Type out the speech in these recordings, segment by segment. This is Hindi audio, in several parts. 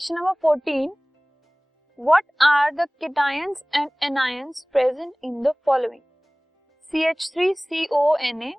Question number fourteen what are the cations and anions present in the following? CH3CONA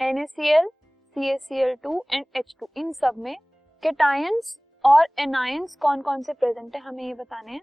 NaCl CaCl2 and H2 इन सब में केटायंस और एनायंस कौन कौन से प्रेजेंट है हमें ये बताने हैं।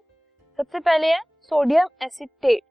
सबसे पहले है सोडियम एसिटेट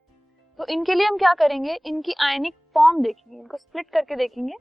तो इनके लिए हम क्या करेंगे? इनकी आयनिक फॉर्म देखेंगे इनको स्प्लिट करके देखेंगे।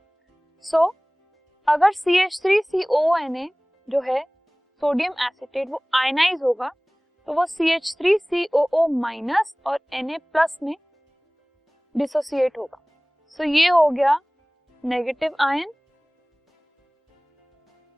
सो so, अगर C H three C O N A जो है सोडियम एसिटेट वो आयनाइज होगा तो वो C H three C O O minus और एन ए प्लस में डिसोसिएट होगा। सो so, ये हो गया नेगेटिव आयन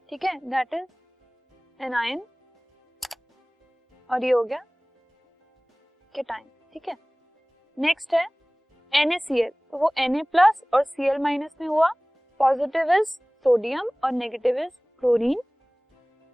ठीक है? दैट इज़ एन आयन और ये हो गया केटाइन ठीक है? नेक्स्ट है NaCl तो वो Na प्लस और Cl माइनस में हुआ। पॉजिटिव इज़ सोडियम और negative is chlorine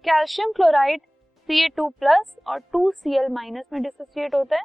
calcium chloride C A two plus और टू सी एल माइनस में डिसोसिएट होता है।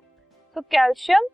तो कैल्शियम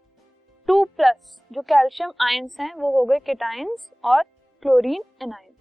टू प्लस जो कैल्शियम आयंस हैं वो हो गए केटाइंस और क्लोरीन एनायंस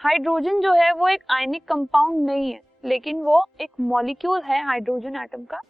हाइड्रोजन जो है वो एक आयनिक कंपाउंड नहीं है लेकिन वो एक मॉलिक्यूल है हाइड्रोजन एटम का।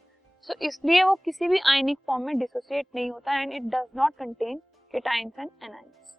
सो so, इसलिए वो किसी भी आयनिक फॉर्म में डिसोसिएट नहीं होता and it does not contain cations and anions